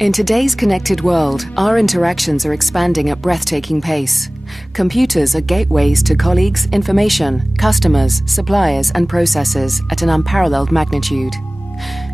In today's connected world, our interactions are expanding at breathtaking pace. Computers are gateways to colleagues, information, customers, suppliers, and processes at an unparalleled magnitude.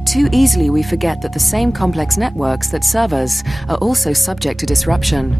Too easily we forget that the same complex networks that serve us are also subject to disruption.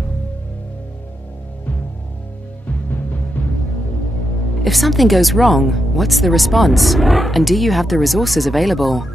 If something goes wrong, what's the response? And do you have the resources available?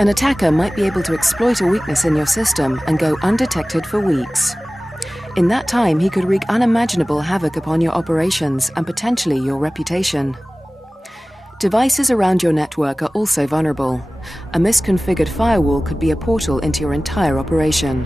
An attacker might be able to exploit a weakness in your system and go undetected for weeks. In that time, he could wreak unimaginable havoc upon your operations and potentially your reputation. Devices around your network are also vulnerable. A misconfigured firewall could be a portal into your entire operation.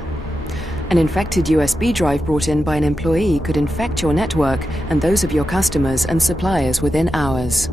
An infected USB drive brought in by an employee could infect your network and those of your customers and suppliers within hours.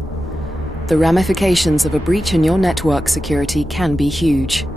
The ramifications of a breach in your network security can be huge.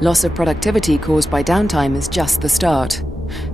Loss of productivity caused by downtime is just the start.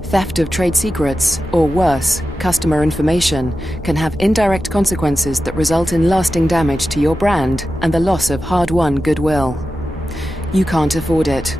Theft of trade secrets, or worse, customer information, can have indirect consequences that result in lasting damage to your brand and the loss of hard won goodwill. You can't afford it.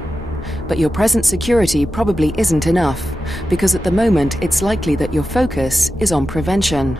But your present security probably isn't enough, because at the moment it's likely that your focus is on prevention.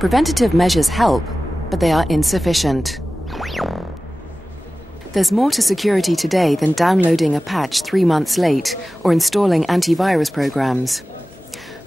Preventative measures help, but they are insufficient. There's more to security today than downloading a patch three months late or installing antivirus programs.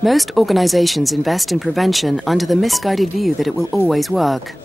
Most organizations invest in prevention under the misguided view that it will always work.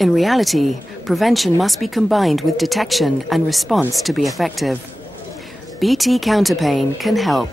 In reality, prevention must be combined with detection and response to be effective. BT Counterpane can help.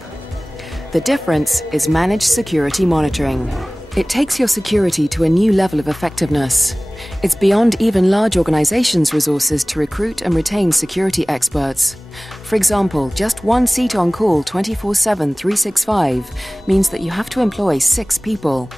The difference is managed security monitoring. It takes your security to a new level of effectiveness. It's beyond even large organizations' resources to recruit and retain security experts. For example, just one seat on call 24 7 365 means that you have to employ six people.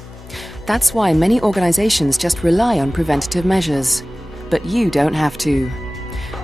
That's why many organizations just rely on preventative measures. But you don't have to.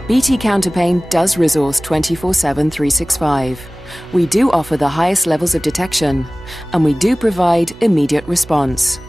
BT Counterpane does resource 24 7 365. We do offer the highest levels of detection, and we do provide immediate response.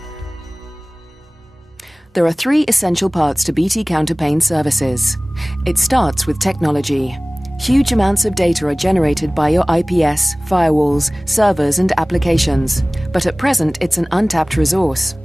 There are three essential parts to BT Counterpane services. It starts with technology. Huge amounts of data are generated by your IPS, firewalls, servers, and applications, but at present it's an untapped resource.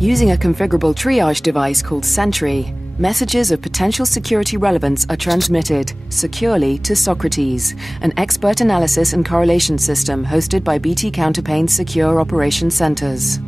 Using a configurable triage device called Sentry, messages of potential security relevance are transmitted securely to Socrates, an expert analysis and correlation system hosted by BT Counterpane's secure operation centers.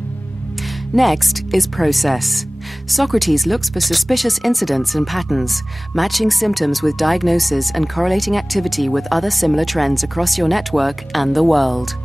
Next is process. Socrates looks for suspicious incidents and patterns, matching symptoms with diagnosis and correlating activity with other similar trends across your network and the world.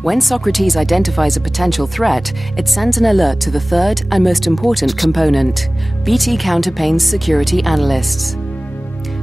When Socrates identifies a potential threat, it sends an alert to the third and most important component BT Counterpane's security analysts.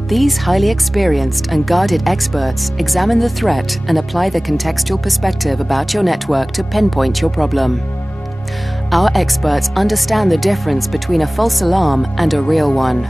These highly experienced and guarded experts examine the threat and apply their contextual perspective about your network to pinpoint your problem. Our experts understand the difference between a false alarm and a real one.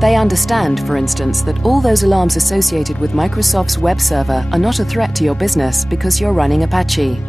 They understand, for instance, that all those alarms associated with Microsoft's web server are not a threat to your business because you're running Apache.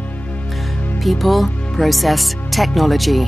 People, process, technology.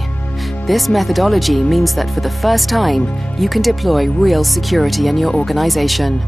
This methodology means that for the first time, you can deploy real security in your organization.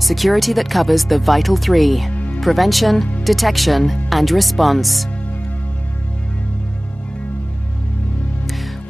Security that covers the vital three prevention, detection, and response.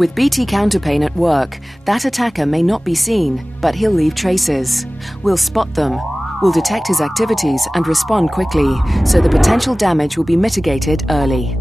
With BT Counterpane at work, that attacker may not be seen, but he'll leave traces. We'll spot them. We'll detect his activities and respond quickly, so the potential damage will be mitigated early.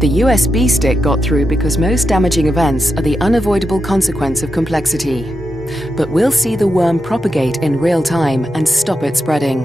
The USB stick got through because most damaging events are the unavoidable consequence of complexity. But we'll see the worm propagate in real time and stop it spreading.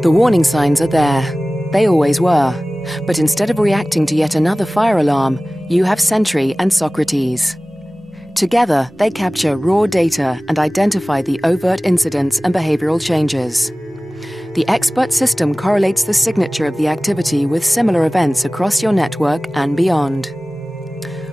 The warning signs are there. They always were. But instead of reacting to yet another fire alarm, you have Sentry and Socrates. Together, they capture raw data and identify the overt incidents and behavioral changes. The expert system correlates the signature of the activity with similar events across your network and beyond.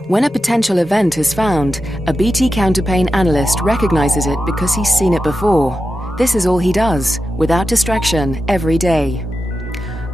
When a potential event is found, a BT Counterpane analyst recognizes it because he's seen it before. This is all he does, without distraction, every day.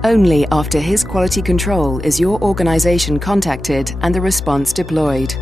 Only after his quality control is your organization contacted and the response deployed.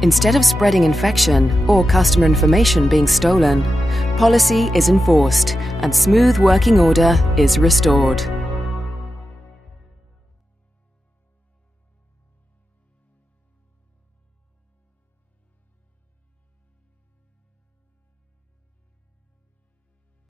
Instead of spreading infection or customer information being stolen, policy is enforced and smooth working order is restored.